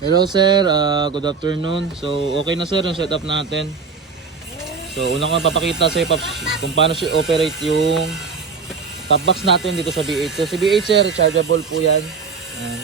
Hello sir, Ah, good afternoon. So okay na sir yung setup natin. So unang ko papakita sa Paps kung paano si operate yung top box natin dito sa B8. So si B8 sir, rechargeable po yan. Ayan.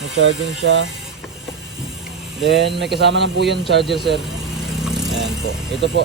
May charging siya. Then may kasama lang po yan charger sir. Ayan po. Ito po.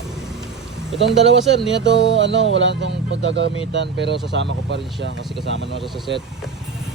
Itong dalawa sir, hindi na to ano, wala na tong pagkagamitan pero sasama ko pa rin siya kasi kasama naman siya sa set.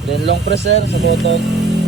Then long press sir sa button. Ayan.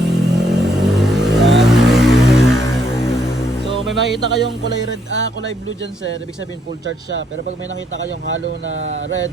Makikita kayong kulay red, ah kulay blue dyan sir, ibig sabihin full charge siya. Pero pag may nakita kayong halo na red,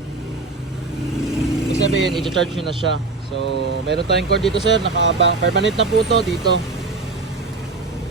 ibig sabihin i-charge nyo na siya. So meron tayong cord dito sir, nakaaba. Permanent na po to dito.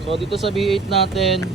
So dito sa B8 natin,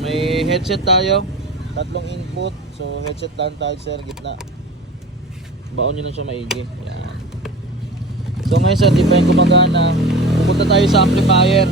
may headset tayo. Tatlong input. So headset lang tayo sir, gitna. Baon nyo lang siya maigi. Ayan. So ngayon sir, di pa yung gumagana. Pupunta tayo sa amplifier.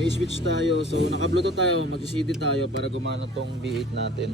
May switch tayo. So naka-bluetooth tayo, mag-CD tayo para gumana tong B8 natin.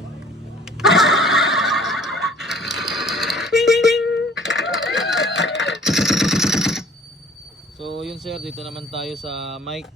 So yun sir, dito naman tayo sa mic.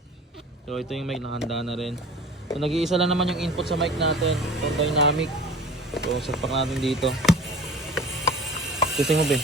So ito yung mic nakahanda na rin. So nag-iisa lang naman yung input sa mic natin. So dynamic. So sagpak natin dito. Testing mo ba?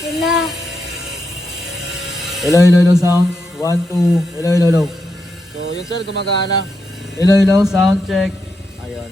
Hello. Hello, hello, hello, sound. One, two. Hello, hello, hello. So yun sir, gumagana. Hello, hello, sound check. Ayun.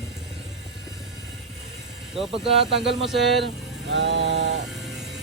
So pagka tanggal mo sir, ah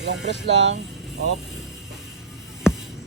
long press lang, off.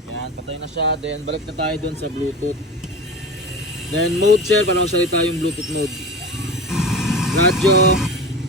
Yan, patay na siya. Then balik na tayo dun sa Bluetooth. Then mode sir, para magsalita yung Bluetooth mode. Radyo.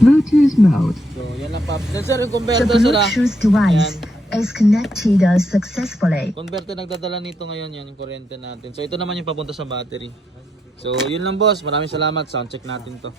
Bluetooth mode. So yan lang pa. Then sir, yung The converter sir ah. Bluetooth device is connected successfully. Converter nagdadala nito ngayon yan yung kuryente natin. So ito naman yung papunta sa battery. So yun lang boss, maraming salamat. Sound check natin to.